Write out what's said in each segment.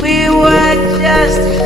We were just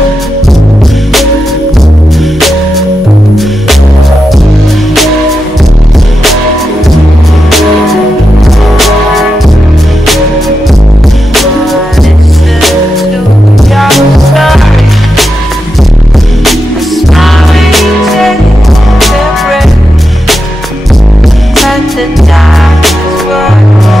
to die.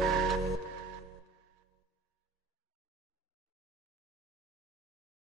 Yeah.